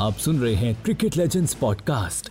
आप सुन रहे हैं क्रिकेट लेजेंड्स पॉडकास्ट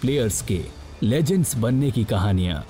प्लेयर्स के लेजेंड्स बनने की कहानियाँ।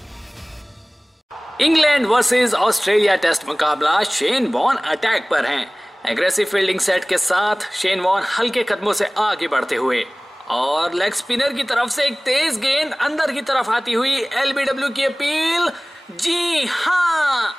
इंग्लैंड वर्सेस ऑस्ट्रेलिया टेस्ट मुकाबला शेन वॉन अटैक पर हैं। एग्रेसिव फील्डिंग सेट के साथ शेन वॉन हल्के कदमों से आगे बढ़ते हुए। और लेग स्पिनर की तरफ़ से एक तेज गेंद अंदर की तरफ़ आती हुई एलबीडब्ल्यू की अपील। जी हाँ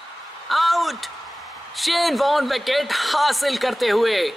आउट शेन वॉन विकेट हासिल करते हुए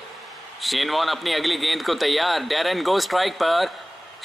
शेन वॉन अपनी अगली गेंद को तैयार। डेरन गो स्ट्राइक पर।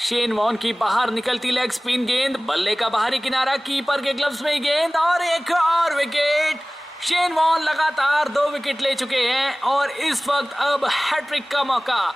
शेन वॉन की बाहर निकलती लेग स्पिन गेंद। बल्ले का बाहरी किनारा कीपर के ग्लव्स में गेंद और एक और विकेट। शेन वॉन लगातार दो विकेट ले चुके हैं और इस वक्त अब हैट्रिक का मौका।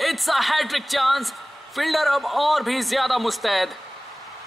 It's a hat trick chance fielder अब और भी ज़्यादा मुस्तैद।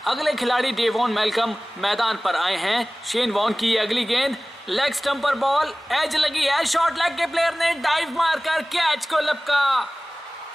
अगले खिलाड़ी डेवॉन मेलकम मैदान पर आए हैं। शेन वॉन की अगली गेंद। लेग स्टंप पर बॉल एज लगी है। शॉर्ट लेग के प्लेयर ने डाइव मारकर कैच को लपका।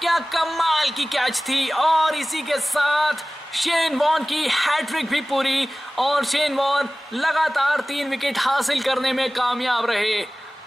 क्या कमाल की कैच थी। और इसी के साथ शेन वॉन की हैट्रिक भी पूरी। और शेन वॉन लगातार तीन विकेट हासिल करने में कामयाब रहे।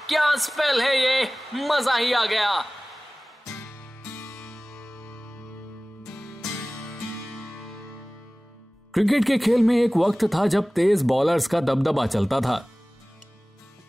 क्या स्पेल है ये? मज़ा ही आ गया। क्रिकेट के खेल में एक वक्त था जब तेज बॉलर्स का दबदबा चलता था।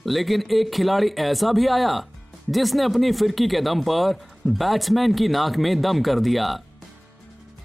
लेकिन एक खिलाड़ी ऐसा भी आया जिसने अपनी फिरकी के दम पर बैट्समैन की नाक में दम कर दिया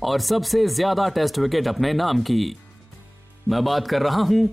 और सबसे ज़्यादा टेस्ट विकेट अपने नाम की। मैं बात कर रहा हूँ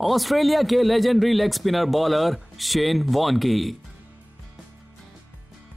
ऑस्ट्रेलिया के legendary leg spinner bowler Shane Warne की।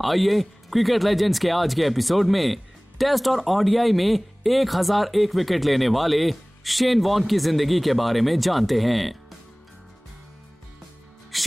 आइए क्रिकेट लेजेंड्स के आज के एपिसोड में टेस्ट और ओडीआई में 1001 विकेट लेने वाले शेन वॉन की ज़िंदगी के बारे में जानते हैं।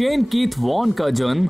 शेन कीथ वॉन का जन्म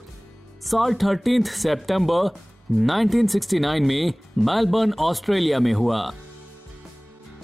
साल थर्टीन सितंबर 1969 में मेलबर्न ऑस्ट्रेलिया में हुआ।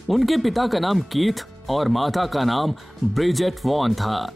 उनके पिता का नाम कीथ और माता का नाम ब्रिजेट वॉन था।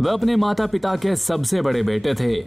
वे अपने माता पिता के सबसे बड़े बेटे थे।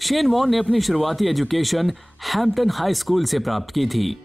शेन वॉन ने अपनी शुरुआती एजुकेशन हैम्पटन हाई स्कूल से प्राप्त की थी।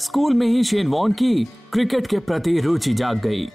स्कूल में ही शेन वॉन की क्रिकेट के प्रति रुचि जाग गई।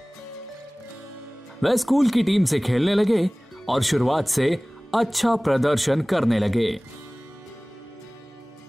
वह स्कूल की टीम से खेलने लगे और शुरुआत से अच्छा प्रदर्शन करने लगे।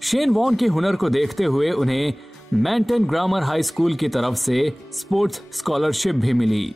शेन वॉन के हुनर को देखते हुए उन्हें मैंटन ग्रामर हाई स्कूल की तरफ़ से स्पोर्ट्स स्कॉलरशिप भी मिली।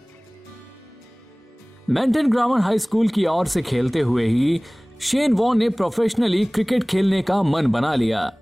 मैंटन ग्रामर हाई स्कूल की ओर से खेलते हुए ही शेन वॉन ने प्रोफेशनली क्रिकेट खेलने का मन बना लिया।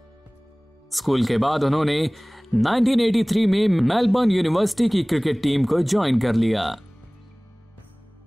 स्कूल के बाद उन्होंने 1983 में मेलबर्न यूनिवर्सिटी की क्रिकेट टीम को ज्वाइन कर लिया।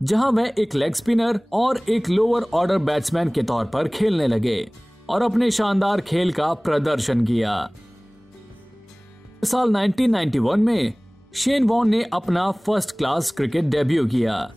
जहाँ वह एक लेग स्पिनर और एक लोअर ऑर्डर बैट्समैन के तौर पर खेलने लगे और अपने शानदार खेल का प्रदर्शन किया। साल 1991 में शेन वॉन ने अपना फ़र्स्ट क्लास क्रिकेट डेब्यू किया,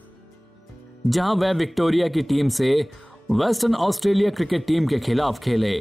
जहाँ वह विक्टोरिया की टीम से वेस्टर्न ऑस्ट्रेलिया क्रिकेट टीम के खिलाफ खेले।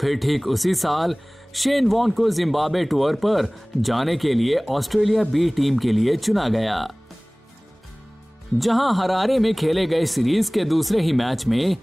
फिर ठीक उसी साल शेन वॉन को जिम्बाब्वे टूर पर जाने के लिए ऑस्ट्रेलिया बी टीम के लिए चुना गया। जहाँ हरारे में खेले गए सीरीज़ के दूसरे ही मैच में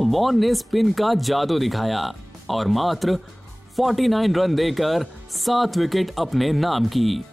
वॉन ने स्पिन का जादू दिखाया और मात्र 49 रन देकर सात विकेट अपने नाम की।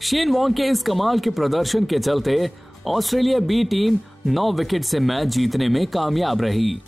शेन वॉन के इस कमाल के प्रदर्शन के चलते ऑस्ट्रेलिया बी टीम नौ विकेट से मैच जीतने में कामयाब रही।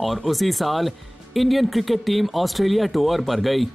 और उसी साल Indian cricket team Australia tour पर गई।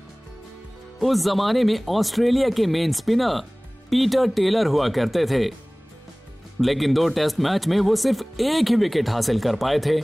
उस जमाने में ऑस्ट्रेलिया के मेन स्पिनर पीटर टेलर हुआ करते थे। लेकिन दो टेस्ट मैच में वो सिर्फ़ एक ही विकेट हासिल कर पाए थे,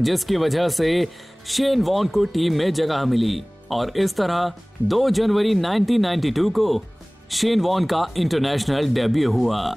जिसकी वजह से शेन वॉन को टीम में जगह मिली। और इस तरह 2 जनवरी 1992 को शेन वॉन का इंटरनेशनल डेब्यू हुआ।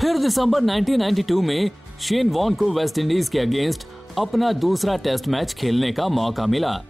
फिर दिसंबर 1992 में शेन वॉन को वेस्ट इंडीज के अगेंस्ट अपना दूसरा टेस्ट मैच खेलने का मौका मिला,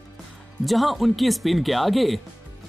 जहाँ उनकी स्पिन के आगे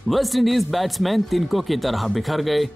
वेस्ट इंडीज बैट्समैन तिनको की तरह बिखर गए।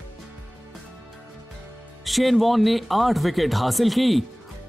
शेन वॉन ने आठ विकेट हासिल की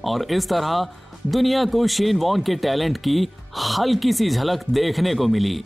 और इस तरह दुनिया को शेन वॉन के टैलेंट की हल्की सी झलक देखने को मिली।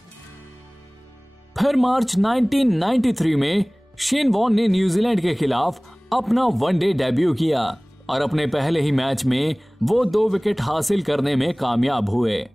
फिर मार्च 1993 में शेन वॉन ने न्यूजीलैंड के खिलाफ अपना वनडे डेब्यू किया और अपने पहले ही मैच में वो दो विकेट हासिल करने में कामयाब हुए।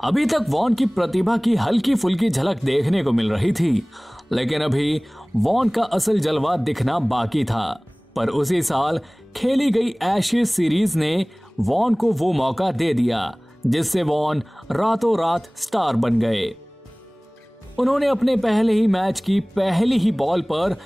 अभी तक वॉन की प्रतिभा की हल्की फुल्की झलक देखने को मिल रही थी, लेकिन अभी वॉन का असल जलवा दिखना बाकी था। पर उसी साल खेली गई एशेज सीरीज़ ने वॉन को वो मौका दे दिया, जिससे वॉन रातों रात स्टार बन गए। उन्होंने अपने पहले ही मैच की पहली ही बॉल पर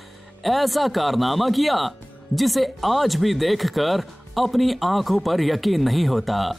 ऐसा कारनामा किया, जिसे आज भी देखकर अपनी आँखों पर यकीन नहीं होता।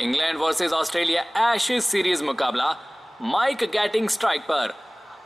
England versus Australia Ashes series मुकाबला माइक गैटिंग स्ट्राइक पर।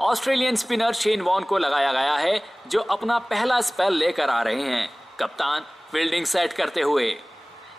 ऑस्ट्रेलियन स्पिनर शेन वॉन को लगाया गया है, जो अपना पहला स्पेल लेकर आ रहे हैं। कप्तान फील्डिंग सेट करते हुए।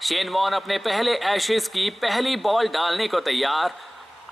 शेन वॉन अपने पहले एशेज की पहली बॉल डालने को तैयार।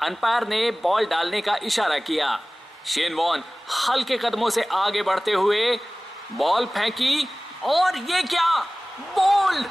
अंपायर ने बॉल डालने का इशारा किया। शेन वॉन हल्के कदमों से आगे बढ़ते हुए बॉल फेंकी, और ये क्या? बॉल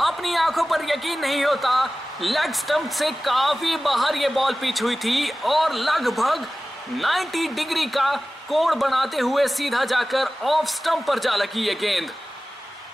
अपनी आँखों पर यकीन नहीं होता लेग स्टंप से काफ़ी बाहर ये बॉल पिच हुई थी और लगभग 90 डिग्री का कोण बनाते हुए सीधा जाकर ऑफ़ स्टंप पर जा लगी ये गेंद।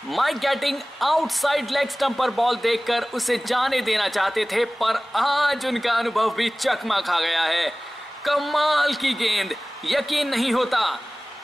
Mike Gatting outside leg stump पर बॉल देखकर उसे जाने देना चाहते थे, पर आज उनका अनुभव भी चकमा खा गया है। कमाल की गेंद, यकीन नहीं होता।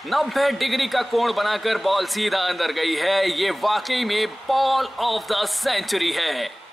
नब्बे डिग्री का कोण बनाकर बॉल सीधा अंदर गई है। ये वाकई में बॉल ऑफ़ द सेंचुरी है।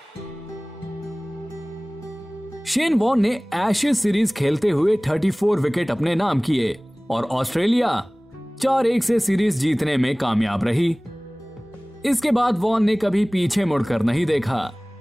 शेन वॉन ने एशेज सीरीज़ खेलते हुए 34 विकेट अपने नाम किए और ऑस्ट्रेलिया चार एक से सीरीज़ जीतने में कामयाब रही। इसके बाद वॉन ने कभी पीछे मुड़कर नहीं देखा।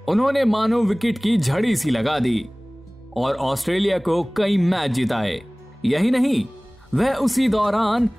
उन्होंने मानो विकेट की झड़ी सी लगा दी और ऑस्ट्रेलिया को कई मैच जिताए। यही नहीं, वह उसी दौरान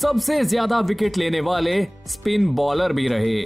सबसे ज़्यादा विकेट लेने वाले स्पिन बॉलर भी रहे।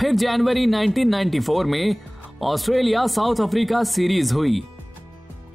फिर जनवरी 1994 में ऑस्ट्रेलिया साउथ अफ्रीका सीरीज़ हुई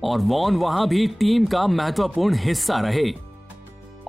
और वॉन वहाँ भी टीम का महत्वपूर्ण हिस्सा रहे।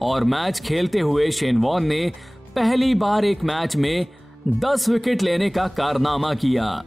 और मैच खेलते हुए शेन वॉन ने पहली बार एक मैच में 10 विकेट लेने का कारनामा किया।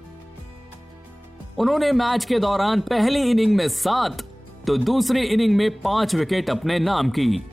उन्होंने मैच के दौरान पहली इनिंग में सात तो दूसरी इनिंग में पाँच विकेट अपने नाम की।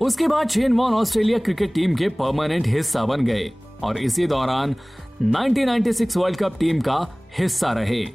उसके बाद Shane Warne Australia cricket team के परमानेंट हिस्सा बन गए और इसी दौरान 1996 वर्ल्ड कप टीम का हिस्सा रहे।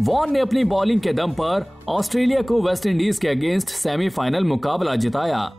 वॉन ने अपनी बॉलिंग के दम पर ऑस्ट्रेलिया को वेस्ट इंडीज के अगेंस्ट सेमीफाइनल मुकाबला जिताया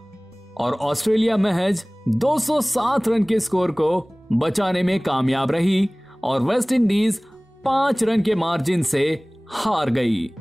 और ऑस्ट्रेलिया महज 207 रन के स्कोर को बचाने में कामयाब रही और वेस्ट इंडीज पाँच रन के मार्जिन से हार गई।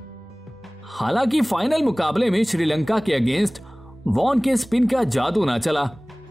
हालाँकि फाइनल मुकाबले में श्रीलंका के अगेंस्ट वॉन के स्पिन का जादू ना चला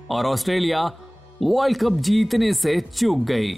और ऑस्ट्रेलिया वर्ल्ड कप जीतने से चूक गई।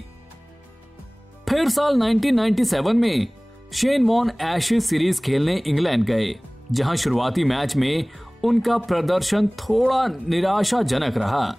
फिर साल 1997 में शेन वॉन एशेज सीरीज़ खेलने इंग्लैंड गए, जहाँ शुरुआती मैच में उनका प्रदर्शन थोड़ा निराशाजनक रहा।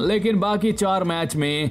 लेकिन बाकी चार मैच में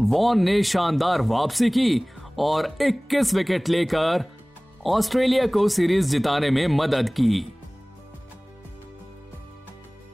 वॉन ने शानदार वापसी की और 21 विकेट लेकर ऑस्ट्रेलिया को सीरीज़ जिताने में मदद की।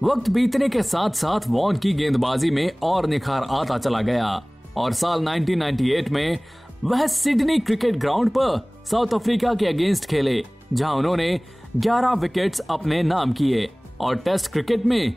वक्त बीतने के साथ साथ वॉन की गेंदबाजी में और निखार आता चला गया। और साल 1998 में, वह सिडनी क्रिकेट ग्राउंड पर साउथ अफ्रीका के अगेंस्ट खेले, जहाँ उन्होंने 11 विकेट्स अपने नाम किए और टेस्ट क्रिकेट में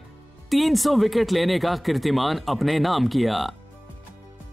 300 विकेट लेने का कीर्तिमान अपने नाम किया।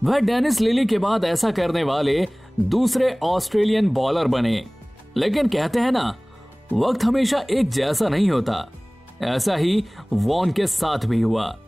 वह डेनिस लिली के बाद ऐसा करने वाले दूसरे ऑस्ट्रेलियन बॉलर बने। लेकिन कहते हैं ना, वक्त हमेशा एक जैसा नहीं होता। ऐसा ही वॉन के साथ भी हुआ।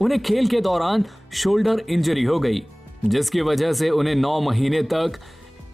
उन्हें खेल के दौरान शोल्डर इंजरी हो गई, जिसकी वजह से उन्हें नौ महीने तक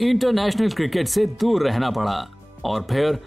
इंटरनेशनल क्रिकेट से दूर रहना पड़ा और फिर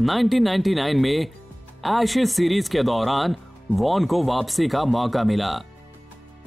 1999 में एशेज सीरीज़ के दौरान वॉन को वापसी का मौका मिला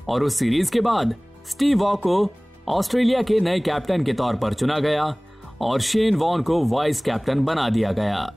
और उस सीरीज़ के बाद स्टीव वॉ को ऑस्ट्रेलिया के नए कैप्टन के तौर पर चुना गया और शेन वॉन को वाइस कैप्टन बना दिया गया।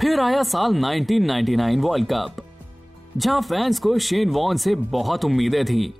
फिर आया साल 1999 वर्ल्ड कप, जहाँ फैंस को शेन वॉन से बहुत उम्मीदें थी।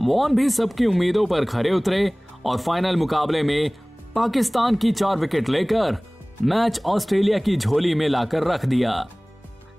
वॉन भी सबकी उम्मीदों पर खरे उतरे और फाइनल मुकाबले में पाकिस्तान की चार विकेट लेकर मैच ऑस्ट्रेलिया की झोली में लाकर रख दिया,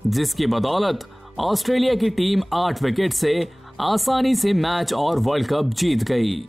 जिसकी बदौलत ऑस्ट्रेलिया की टीम आठ विकेट से आसानी से मैच और वर्ल्ड कप जीत गई।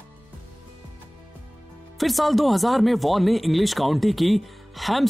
फिर साल 2000 में वॉन ने इंग्लिश काउंटी की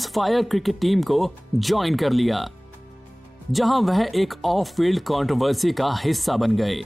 फायर क्रिकेट टीम को ज्वाइन कर लिया, जहाँ वह एक ऑफ़ फ़ील्ड कंट्रोवर्सी का हिस्सा बन गए,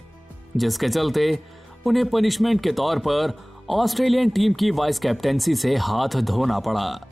जिसके चलते उन्हें पनिशमेंट के तौर पर ऑस्ट्रेलियन टीम की वाइस कैप्टेंसी से हाथ धोना पड़ा।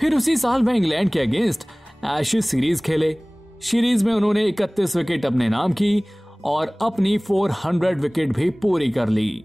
फिर उसी साल वह इंग्लैंड के अगेंस्ट एशिज सीरीज़ खेले। सीरीज़ में उन्होंने 31 विकेट अपने नाम की और अपनी 400 विकेट भी पूरी कर ली।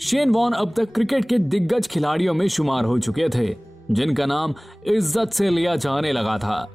शेन वॉन अब तक क्रिकेट के दिग्गज खिलाड़ियों में शुमार हो चुके थे। जिनका नाम इज़्ज़त से लिया जाने लगा था।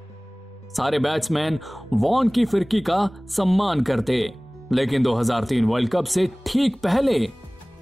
सारे बैट्समैन वॉन की फिरकी का सम्मान करते, लेकिन 2003 वर्ल्ड कप से ठीक पहले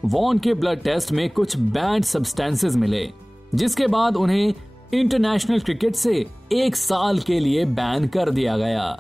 वॉन के ब्लड टेस्ट में कुछ बैंड सब्सटेंसेस मिले, जिसके बाद उन्हें इंटरनेशनल क्रिकेट से एक साल के लिए बैन कर दिया गया।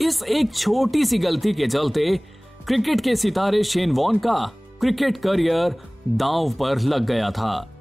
इस एक छोटी सी गलती के चलते क्रिकेट के सितारे शेन वॉन का क्रिकेट करियर दांव पर लग गया था।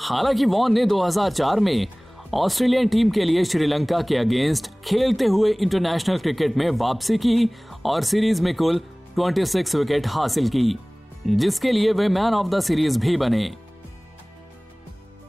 हालाँकि वॉन ने 2004 में ऑस्ट्रेलियन टीम के लिए श्रीलंका के अगेंस्ट खेलते हुए इंटरनेशनल क्रिकेट में वापसी की और सीरीज़ में कुल 26 विकेट हासिल की, जिसके लिए वे मैन ऑफ़ द सीरीज़ भी बने।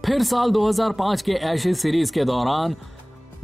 फिर साल 2005 के एशिज सीरीज़ के दौरान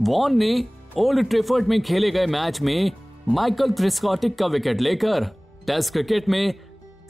वॉन ने ओल्ड ट्रिफर्ड में खेले गए मैच में माइकल थ्रिस्कॉटिक का विकेट लेकर टेस्ट क्रिकेट में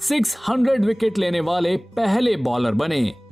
600 विकेट लेने वाले पहले बॉलर बने।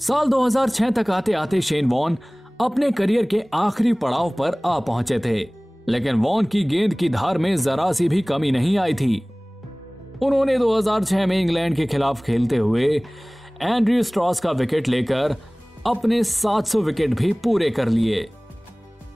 साल 2006 तक आते आते शेन वॉन अपने करियर के आखिरी पड़ाव पर आ पहुँचे थे। लेकिन वॉन की गेंद की धार में जरा सी भी कमी नहीं आई थी। उन्होंने 2006 में इंग्लैंड के खिलाफ खेलते हुए एंड्रयू स्ट्रॉस का विकेट लेकर अपने 700 विकेट भी पूरे कर लिए।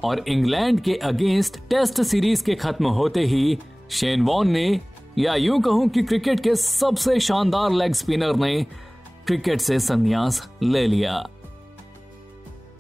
और इंग्लैंड के अगेंस्ट टेस्ट सीरीज़ के खत्म होते ही शेन वॉन ने, या यूँ कहूँ कि क्रिकेट के सबसे शानदार लेग स्पिनर ने क्रिकेट से संन्यास ले लिया।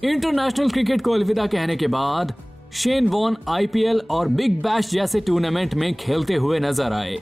इंटरनेशनल क्रिकेट को अलविदा कहने के बाद, शेन वॉन आईपीएल और बिग बैश जैसे टूर्नामेंट में खेलते हुए नज़र आए।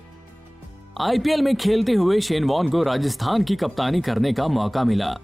आईपीएल में खेलते हुए शेन वॉन को राजस्थान की कप्तानी करने का मौका मिला,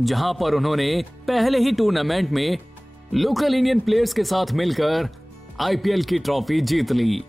जहाँ पर उन्होंने पहले ही टूर्नामेंट में लोकल इंडियन प्लेयर्स के साथ मिलकर आईपीएल की ट्रॉफी जीत ली।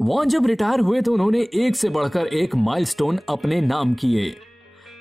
वॉन जब रिटायर हुए तो उन्होंने एक से बढ़कर एक माइलस्टोन अपने नाम किए।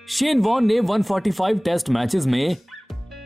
शेन वॉन ने 145 टेस्ट मैचेस में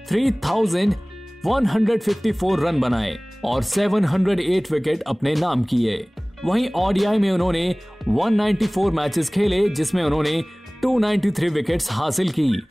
3,154 रन बनाए और 708 विकेट अपने नाम किए। वहीं ओडीआई में उन्होंने 194 मैचेस खेले जिसमें उन्होंने 293 विकेट्स हासिल की।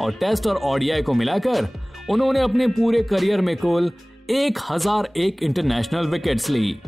और टेस्ट और ओडीआई को मिलाकर उन्होंने अपने पूरे करियर में कुल 1001 इंटरनेशनल विकेट्स ली।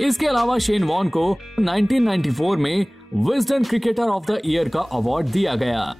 इसके अलावा शेन वॉन को 1994 में Wisden cricketer of the year का अवार्ड दिया गया।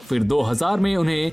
फिर 2000 में उन्हें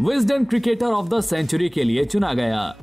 Wisden cricketer of the century के लिए चुना गया।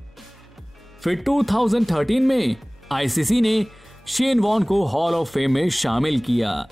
फिर 2013 में आईसीसी ने शेन वॉन को हॉल ऑफ़ फेम में शामिल किया।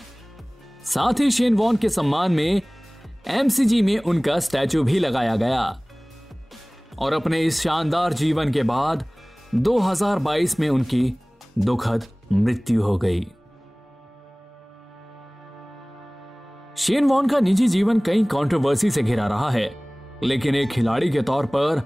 साथ ही शेन वॉन के सम्मान में एमसीजी में उनका स्टैचू भी लगाया गया। और अपने इस शानदार जीवन के बाद 2022 में उनकी दुखद मृत्यु हो गई। शेन वॉन का निजी जीवन कई कंट्रोवर्सी से घिरा रहा है, लेकिन एक खिलाड़ी के तौर पर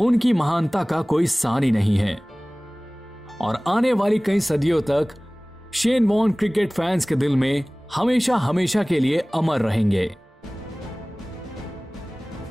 उनकी महानता का कोई सानी नहीं है। और आने वाली कई सदियों तक शेन वॉन क्रिकेट फैंस के दिल में हमेशा हमेशा के लिए अमर रहेंगे।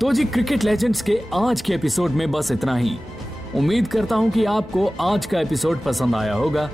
तो जी, क्रिकेट लेजेंड्स के आज के एपिसोड में बस इतना ही। उम्मीद करता हूँ कि आपको आज का एपिसोड पसंद आया होगा।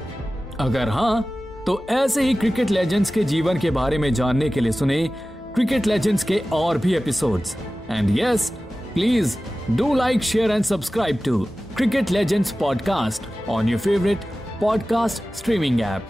अगर हाँ तो ऐसे ही क्रिकेट लेजेंड्स के जीवन के बारे में जानने के लिए सुने क्रिकेट लेजेंड्स के और भी episodes. And yes please do like share and subscribe to cricket legends podcast on your favourite podcast streaming app